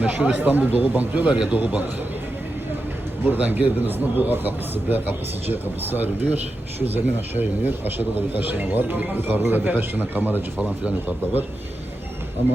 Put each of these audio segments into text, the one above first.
Meşhur İstanbul Doğu Bank diyorlar ya Doğu Bank. Buradan girdiniz mi bu A kapısı, B kapısı, C kapısı ayrılıyor. Şu zemin aşağı iniyor. Aşağıda da birkaç tane var. Yukarıda da birkaç tane kameracı falan filan yukarıda var. Ama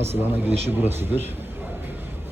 asıl ana girişi burasıdır.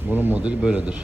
Bunun modeli böyledir.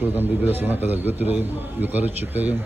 Şuradan bir biraz ona kadar götüreyim. Yukarı çıkayım.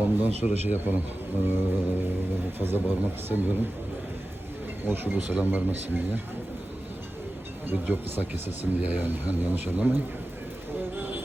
Ondan sonra şey yapalım. Ee, fazla bağırmak istemiyorum. O şu bu selam vermesin diye. Video kısa kesilsin diye yani. Hani yanlış anlamayın.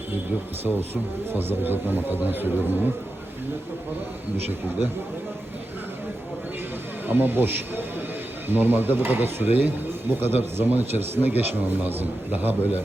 Video kısa olsun. Fazla uzatmamak adına söylüyorum bunu. Bu şekilde. Ama boş. Normalde bu kadar süreyi bu kadar zaman içerisinde geçmemem lazım. Daha böyle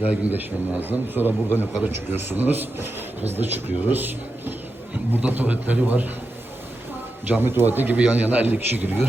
yaygın geçmem lazım. Sonra buradan yukarı çıkıyorsunuz. Hızlı çıkıyoruz. Burada tuvaletleri var. Cami tuvaleti gibi yan yana 50 kişi giriyor.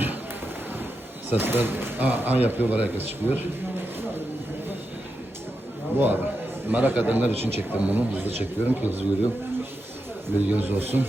Sesler a, a yapıyorlar herkes çıkıyor. Bu abi. Merak edenler için çektim bunu. Hızlı çekiyorum ki hızlı yürüyorum. Bilginiz olsun.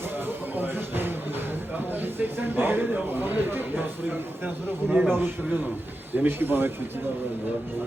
Demiş ki bana kültürler.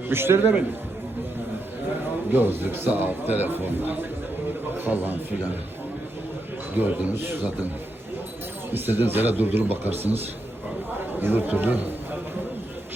Müşteri de benim. Gözlük, saat, telefon falan filan. Gördünüz zaten. İstediğiniz yere durdurup bakarsınız. Öbür türlü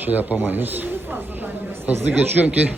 şey yapamayız. Hızlı geçiyorum ki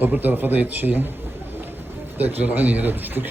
öbür tarafa da yetişeyim. Tekrar aynı yere düştük.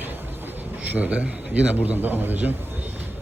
Şöyle. Yine buradan devam edeceğim.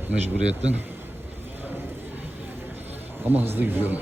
Mecburiyetten. Ama hızlı gidiyorum.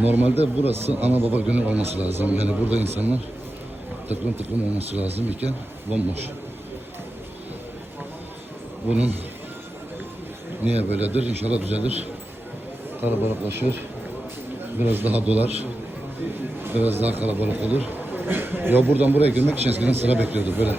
Normalde burası ana baba günü olması lazım. Yani burada insanlar tıklım tıklım olması lazım iken bomboş. Bunun niye böyledir? İnşallah düzelir. Kalabalıklaşır. Biraz daha dolar. Biraz daha kalabalık olur. Ya buradan buraya girmek için eskiden sıra bekliyordu böyle.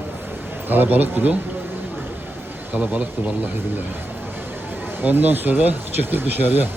Kalabalıktı bu. Kalabalıktı vallahi billahi. Ondan sonra çıktık dışarıya.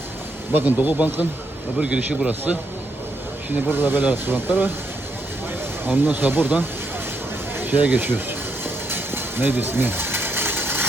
Bakın Doğu Bank'ın öbür girişi burası. Şimdi burada da böyle restoranlar var. Ondan sonra buradan şeye geçiyoruz. Neydi ismi?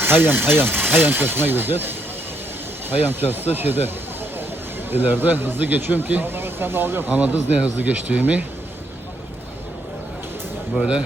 Hayyam, Hayyam. Hayyam Çarşısı'na gideceğiz. Hayyam Çarşısı şeyde ileride hızlı geçiyorum ki Sen de alıyorum. anladınız ne hızlı geçtiğimi. Böyle.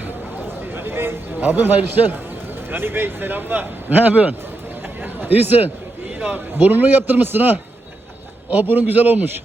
Abim hayırlı işler. Cani Bey selamlar. Ne yapıyorsun? İyisin. İyi abi. Burnunu yaptırmışsın ha. O burun güzel olmuş.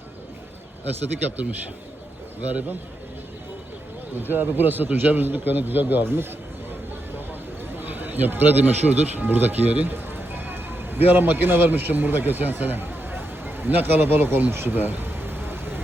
Estetik yaptırmış. Gariban. Tuncay abi burası Tuncay abimizin dükkanı güzel bir abimiz. Yapı kredi meşhurdur buradaki yeri. Bir ara makine vermiştim burada geçen sene. Ne kalabalık olmuştu be.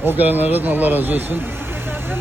O gelenlerden Allah razı olsun.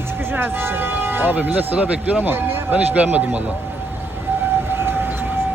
Çıkacağız dışarı. Abi millet sıra bekliyor ama ben hiç beğenmedim valla.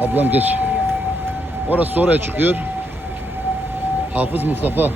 Ablam geç. Orası oraya çıkıyor. Hafız Mustafa.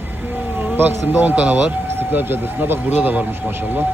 Taksim'de 10 tane var. İstiklal Caddesi'nde bak burada da varmış maşallah.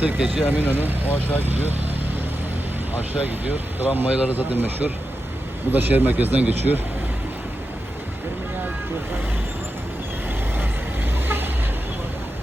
Sirkeci Eminönü o aşağı gidiyor. Aşağı gidiyor. Tramvayları zaten meşhur. Bu da şehir merkezinden geçiyor.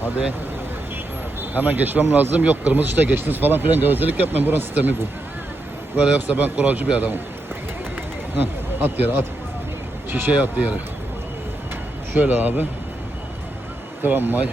Hadi. Hemen geçmem lazım. Yok kırmızı işte geçtiniz falan filan gevezelik yapmayın. Buranın sistemi bu. Böyle yoksa ben kuralcı bir adamım. Heh, at yere at. Şişeye at yere. Şöyle abi. Tramvay.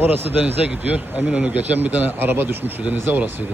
Orası denize gidiyor. Eminönü geçen bir tane araba düşmüştü denize orasıydı.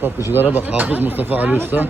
Tatlıcılara bak. Hafız Mustafa Ali Usta.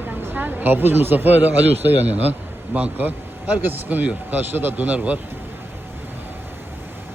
Hafız Mustafa ile Ali Usta yan yana. Banka. Herkes ıskınıyor. Karşıda da döner var.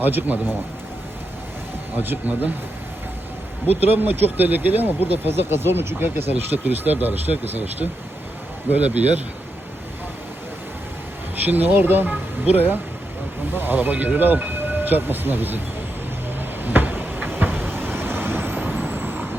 Acıkmadım ama. Acıkmadım. Bu travma çok tehlikeli ama burada fazla kaza olmuyor çünkü herkes alıştı. Turistler de alıştı, herkes alıştı. Böyle bir yer. Şimdi oradan buraya araba geliyor abi. Çarpmasınlar bizi.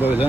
Böyle.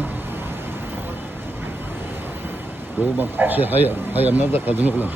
Doğu bak şey Hayam. Hayam nerede kaldın oğlum?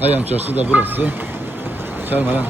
Hayam çarşısı da burası. Çarma lan.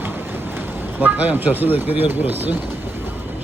Bak Hayam çarşısı dedikleri yer burası.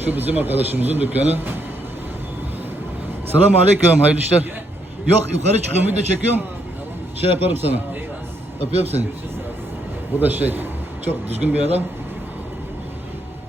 Şu bizim arkadaşımızın dükkanı. Selamun aleyküm, hayırlı işler. Yok yukarı çıkıyorum, video çekiyorum. Şey yaparım sana. Öpüyorum seni. Bu da şey, çok düzgün bir adam.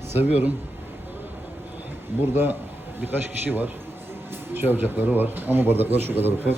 Seviyorum. Burada birkaç kişi var. Şey ocakları var ama bardaklar şu kadar ufak.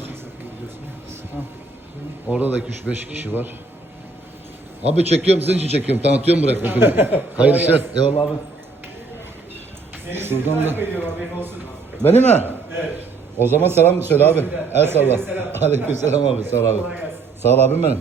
Orada da 2-3-5 kişi var. Abi çekiyorum senin için çekiyorum. Tanıtıyorum buraya komple. Hayırlı işler. Eyvallah abi. Şuradan da. Beni mi? Evet. O zaman selam söyle abi. El salla. Aleykümselam abi. Sağ ol abi. Sağ ol abim benim.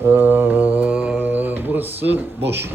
Ee, burası boş.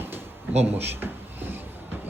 Bomboş.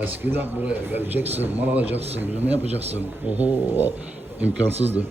Eskiden buraya geleceksin, mal alacaksın, ne yapacaksın. Oho, imkansızdı.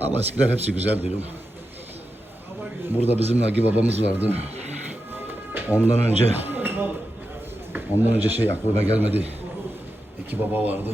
Ama eskiler hepsi güzel diyorum. Burada bizim Nagi babamız vardı. Ondan önce ondan önce şey aklıma gelmedi. İki baba vardı.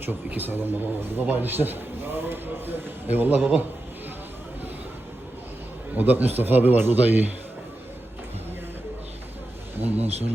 Çok iki sağlam baba vardı. Baba işler. Eyvallah baba. O da Mustafa abi vardı. O da iyi. Ondan sonra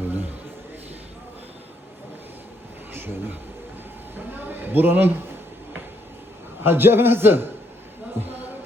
Şöyle. Şöyle. Buranın Hacı abi nasılsın?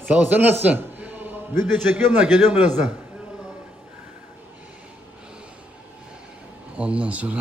Sağ ol sen nasılsın? Video çekiyorum da geliyorum birazdan. Ondan sonra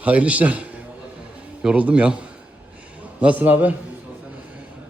Hayırlı işler. Yoruldum ya. Nasılsın abi?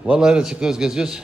Vallahi öyle çıkıyoruz geziyoruz.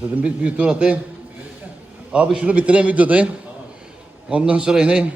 Dedim bir, bir tur atayım. Abi şunu bitireyim videodayım. Ondan sonra ineyim.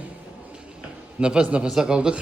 Nefes nefese kaldık.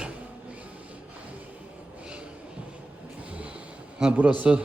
Ha burası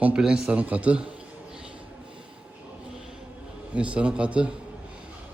komple insanın katı. İnsanın katı.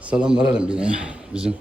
Selam verelim yine. Bizim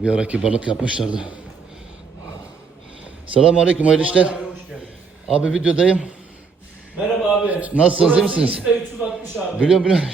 bir ara kibarlık yapmışlardı. Selamun aleyküm hayırlı işler. Abi videodayım. Merhaba abi. Nasılsınız, iyi Burası misiniz? Insta 360 abi. Biliyorum biliyorum.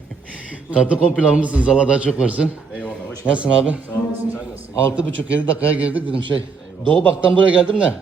Katı komple almışsınız. Allah daha çok versin. Eyvallah hoş geldin. Nasılsın abi? Sağ olasın sen nasılsın? Altı buçuk yedi dakikaya girdik dedim şey. Doğu Bak'tan buraya geldim de.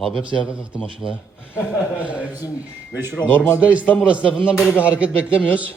Abi hepsi ayağa kalktı maşallah. Bizim meşhur olmak Normalde İstanbul esnafından böyle bir hareket beklemiyoruz.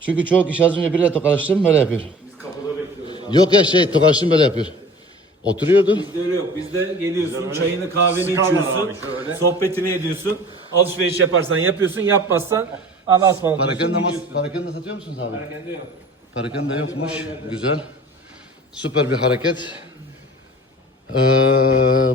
Çünkü çoğu kişi az önce biriyle tokalaştım böyle yapıyor. Biz kapıda bekliyoruz. Yok ya şey tokalaştım böyle yapıyor. Oturuyordu. Bizde öyle yok. Bizde geliyorsun, çayını kahveni içiyorsun, abi sohbetini ediyorsun. Alışveriş yaparsan yapıyorsun, yapmazsan Allah'a ısmarladık. Parakende, parakende satıyor musunuz abi? Kendi yok. Parakende yokmuş. Güzel. Süper bir hareket. Ee,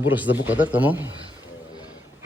burası da bu kadar tamam.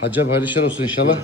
Hacı hayırlı işler olsun inşallah.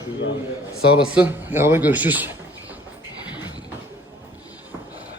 Sağ olasın. Ya görüşürüz.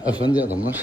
Efendi adamlar.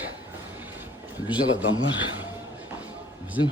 Güzel adamlar. Bizim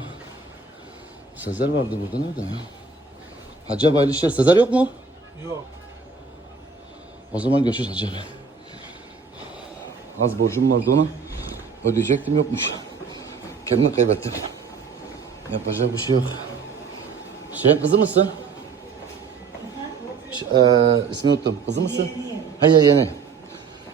Sezer vardı burada nerede ya? Hacı hayırlı işler. Sezer yok mu? Yok. O zaman görüşürüz Hacı. Az borcum vardı ona. Ödeyecektim yokmuş. Kendimi kaybettim. Yapacak bir şey yok. Şeyin kızı mısın? Ş- eee ismini unuttum. Kızı mısın? He ya yeni.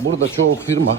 Burada çoğu firma,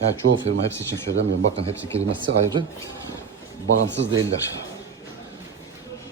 yani çoğu firma hepsi için söylemiyorum. Bakın hepsi kelimesi ayrı. Bağımsız değiller.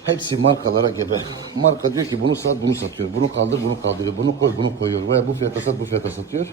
Hepsi markalara gebe. Marka diyor ki bunu sat, bunu satıyor. Bunu kaldır, bunu kaldırıyor. Bunu koy, bunu koyuyor. Veya bu fiyata sat, bu fiyata satıyor.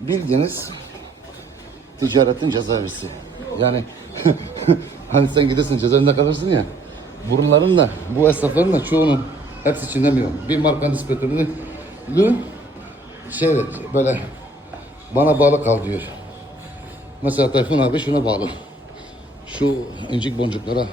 Bildiğiniz ticaretin cezaevisi. Yani hani sen gidersin cezaevinde kalırsın ya. Bunların da, bu esnafların da çoğunun hepsi için demiyorum. Bir markanın dispetörünü şey böyle bana bağlı kal diyor. Mesela Tayfun abi şuna bağlı. Şu incik boncuklara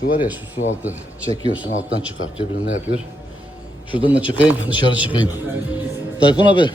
şu var ya şu su altı çekiyorsun alttan çıkartıyor bilmem ne yapıyor. Şuradan da çıkayım dışarı çıkayım. Tayfun abi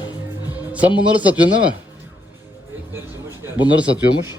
sen bunları satıyorsun değil mi? Bunları satıyormuş.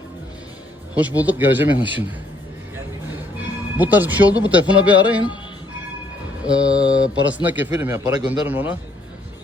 Hoş bulduk geleceğim yanına şimdi. Bu tarz bir şey oldu mu Tayfun abi arayın. Ee, parasına kefilim ya para gönderin ona.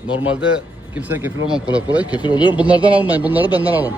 Normalde kimseye kefil olmam kolay kolay. Kefil oluyorum. Bunlardan almayın. Bunları benden alın.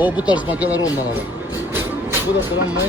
O bu tarz makineleri ondan alın. Bu da tramvay.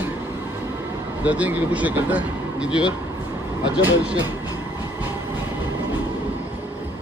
Dediğin gibi bu şekilde gidiyor. Acaba işi.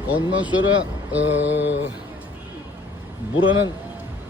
Ondan sonra eee buranın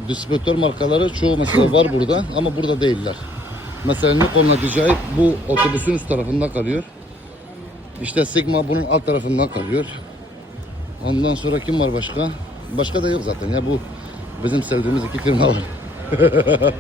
distribütör markaları çoğu mesela var burada ama burada değiller. Mesela Nikon'la DJI bu otobüsün üst tarafında kalıyor. İşte Sigma bunun alt tarafından kalıyor. Ondan sonra kim var başka? Başka da yok zaten ya bu bizim sevdiğimiz iki firma var.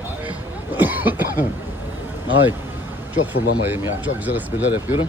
Ay çok fırlamayayım ya. Çok güzel espriler yapıyorum.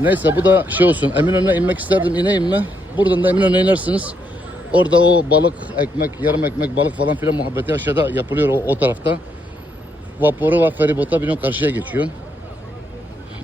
Neyse bu da şey olsun. Eminönü'ne inmek isterdim. ineyim mi? Buradan da Eminönü'ne inersiniz. Orada o balık, ekmek, yarım ekmek balık falan filan muhabbeti aşağıda yapılıyor o, o tarafta. Vapuru ve feribota biniyorsun karşıya geçiyorsun.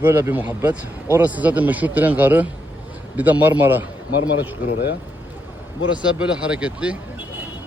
Böyle bir muhabbet. Orası zaten meşhur tren garı. Bir de Marmara. Marmara çıkıyor oraya. Burası böyle hareketli.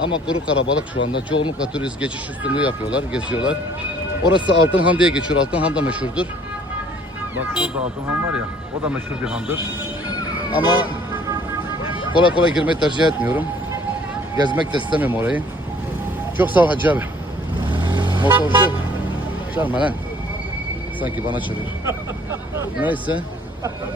Ama kuru karabalık şu anda. Çoğunlukla turist geçiş üstünlüğü yapıyorlar, geziyorlar. Orası Altınhan diye geçiyor. Altınhan da meşhurdur. Bak şurada Altınhan var ya, o da meşhur bir handır. Ama kolay kolay girmeyi tercih etmiyorum. Gezmek de istemiyorum orayı. Çok sağ ol Hacı abi. Motorcu. Çarma lan. Sanki bana çarıyor. Neyse.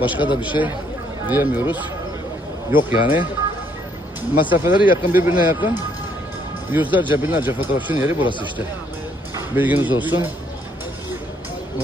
Başka da bir şey diyemiyoruz. Yok yani. Mesafeleri yakın birbirine yakın. Yüzlerce binlerce fotoğrafçının yeri burası işte. Bilginiz olsun. Ee,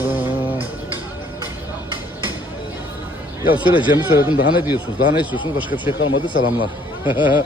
ya söyleyeceğimi söyledim. Daha ne diyorsunuz? Daha ne istiyorsunuz? Başka bir şey kalmadı. Selamlar.